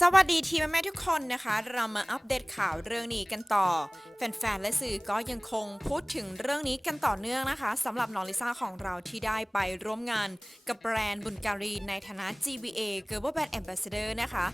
สวัสดีทีมแม่ทุกคนนะคะ เรามาอัปเดตข่าวเรื่องนี้กันต่อ แฟนๆ และสื่อก็ยังคงพูดถึงเรื่องนี้กันต่อเนื่องนะคะสำหรับน้องลิซ่าของเราที่ได้ไปร่วมงานกับแบรนด์บุลการีในฐานะ GBA Global Brand Ambassador นะคะ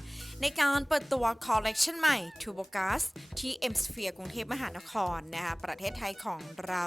ในการเปิดตัวคอลเลกชันใหม่ t u b o g a s ที่ M Sphere กรุงเทพมหานครนะคะประเทศไทยของเรา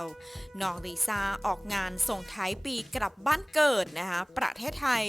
น้องลิซ่าออกงานส่งท้ายปีกลับบ้านเกิดนะคะประเทศไทย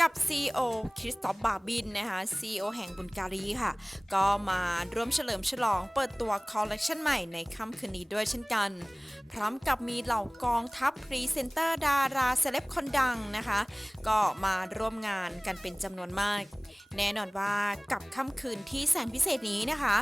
กับ CEO คริสตอฟบาบินนะคะ CEO แห่งบุลการีค่ะ ก็มาร่วมเฉลิมฉลองเปิดตัวคอลเลกชันใหม่ในค่ำคืนนี้ด้วยเช่นกัน พร้อมกับมีเหล่ากองทัพพรีเซนเตอร์ดาราเซเลบคนดังนะคะ ก็มาร่วมงานกันเป็นจำนวนมาก แน่นอนว่ากับค่ำคืนที่แสนพิเศษนี้นะคะ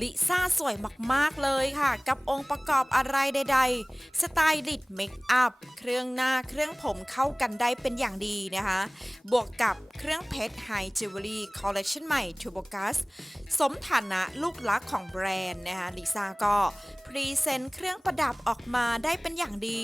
ลิซ่าสวยมากๆเลยค่ะ กับองค์ประกอบอะไรใด ๆ สไตลิสต์เมคอัพเครื่องหน้าเครื่องผมเข้ากันได้เป็นอย่างดีนะคะ บวกกับเครื่องเพชรไฮจิวเวลรี่คอลเลคชันใหม่ t u b o g a s สมฐานะลูกลักของแบรนด์นะคะลิซ่าก็ พรีเซนต์เครื่องประดับออกมาได้เป็นอย่างดี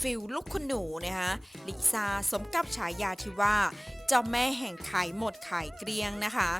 ฟิลลูกคุณหนูนะคะลิซ่าสมกับฉายาที่ว่า เจ้าแม่แห่งขายหมดขายเกลี้ยงนะคะ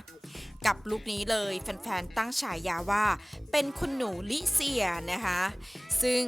กับลุคนี้เลยแฟนๆตั้งฉายาว่า เป็นคุณหนูลิเซียนะคะ ซึ่ง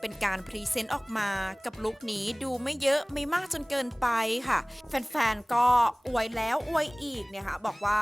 เป็นการพรีเซนต์ออกมากับลุคนี้ดูไม่เยอะไม่มากจนเกินไปค่ะ แฟนๆ ก็อวยแล้วอวยอีกนะคะบอกว่า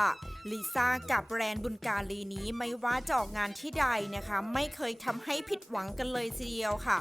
ลิซ่ากับแบรนด์บุญการีนี้ไม่ว่าจะออกงานที่ใดนะคะ ไม่เคยทำให้ผิดหวังกันเลยทีเดียวค่ะ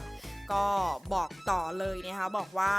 ก็บอกต่อเลยนะคะบอกว่า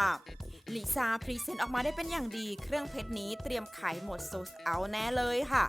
ลิซ่าพรีเซนต์ออกมาได้เป็นอย่างดี เครื่องเพชรนี้เตรียมขายหมดโซสเอาแน่เลยค่ะ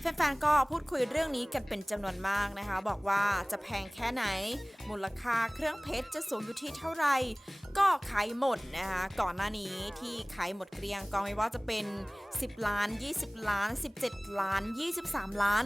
แฟนๆ ก็พูดคุยเรื่องนี้กันเป็นจำนวนมากนะคะ บอกว่าจะแพงแค่ไหน มูลค่าเครื่องเพชรจะสูงอยู่ที่เท่าไหร่ ก็ขายหมดนะคะ ก่อนหน้านี้ที่ขายหมดเกลี้ยงก็ไม่ว่าจะเป็น 10 ล้าน 20 ล้าน 17 ล้าน 23 ล้าน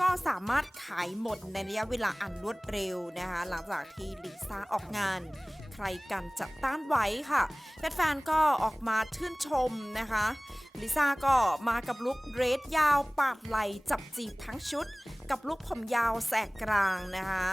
ก็สามารถขายหมดในระยะเวลาอันรวดเร็วนะคะ หลังจากที่ลิซ่าออกงาน ใครกันจะต้านไหวค่ะ แฟนๆก็ออกมาชื่นชมนะคะลิซ่าก็มากับลุคเดรสยาวปาดไหลจับจีบทั้งชุด กับลุคผมยาวแสกกลางนะคะ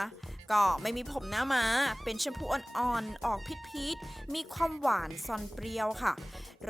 ก็ไม่มีผมหน้ามาเป็นชมพูอ่อนๆ ออกพิษๆมีความหวานซอนเปรี้ยวค่ะ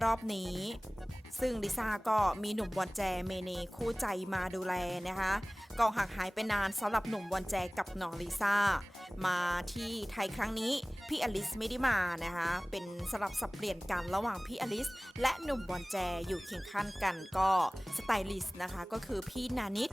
รอบนี้ ซึ่งลิซ่าก็มีหนุ่มวอนแจเมเนคู่ใจมาดูแลนะคะก็ห่างหายไปนานสำหรับหนุ่มวอนแจกับน้องลิซ่า มาที่ไทยครั้งนี้ พี่อลิสไม่ได้มานะคะ เป็นสลับสับเปลี่ยนกันระหว่างพี่อลิส และหนุ่มบอลแจอยู่เคียงข้างกันก็สไตลิสต์นะคะ ก็คือพี่นานิด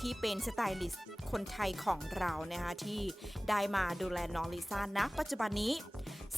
ที่เป็นสไตลิสต์ คนไทยของเรานะคะที่ได้มาดูแลน้องลิซ่าณปัจจุบันนี้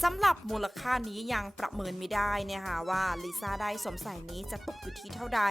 สำหรับมูลค่านี้ยังประเมินไม่ได้เนี่ยค่ะว่าลิซ่าได้สมใส่นี้จะตกอยู่ที่เท่าใด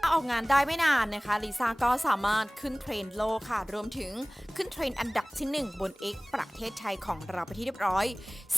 ถ้าออกงานได้ไม่นานนะคะลิซ่าก็สามารถขึ้นเทรนด์โลกค่ะ รวมถึงขึ้นเทรนด์อันดับที่ 1 บน X ประเทศไทยของเราไปที่เรียบร้อย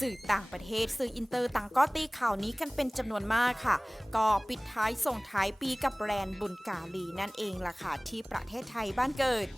สื่อต่างประเทศ สื่ออินเตอร์ต่างก็ตีข่าวนี้กันเป็นจำนวนมากค่ะ ก็ปิดท้ายส่งท้ายปีกับแบรนด์บุญกาลีนั่นเองล่ะค่ะที่ประเทศไทยบ้านเกิด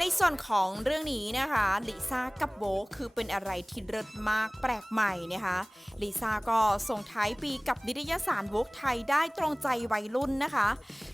ในส่วนของเรื่องนี้นะคะลิซ่ากับโบคคือเป็นอะไรที่เลิศมากแปลกใหม่นะคะลิซ่าก็ส่งท้ายปีกับนิตยสารโวกไทยได้ตรงใจวัยรุ่นนะคะ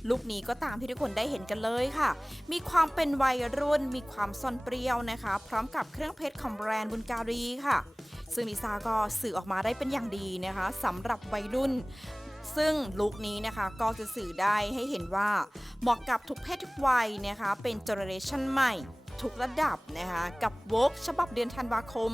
ลุคนี้ก็ตามที่ทุกคนได้เห็นกันเลยค่ะ มีความเป็นวัยรุ่น มีความซ่อนเปรี้ยวนะคะ พร้อมกับเครื่องเพชรของแบรนด์บุญการีค่ะซึ่งลิซ่าก็สื่อออกมาได้เป็นอย่างดีนะคะสำหรับวัยรุ่น ซึ่งลุคนี้นะคะก็จะสื่อได้ให้เห็นว่าเหมาะกับทุกเพศทุกวัยนะคะเป็นเจเนอเรชันใหม่ ทุกระดับนะคะกับโวกฉบับเดือนธันวาคม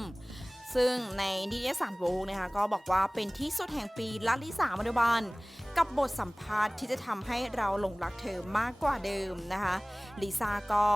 ซึ่งในนิตยสารโวกนะคะก็บอกว่าเป็นที่สุดแห่งปีละลิสามาดบันกับบทสัมภาษณ์ที่จะทำให้เราหลงรักเธอมากกว่าเดิมนะคะลิซ่าก็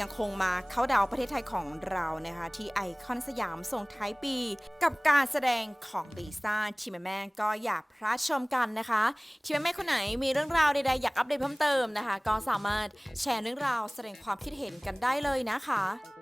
ยังคงมาเข้าดาวประเทศไทยของเรานะคะ ที่ไอคอนสยามส่งท้ายปี กับการแสดงของลิซ่าที่แม่แม่ก็อย่าพลาดชมกันนะคะที่แม่แม่คนไหนมีเรื่องราวใดๆอยากอัปเดตเพิ่มเติมนะคะ ก็สามารถแชร์เรื่องราวแสดงความคิดเห็นกันได้เลยนะคะ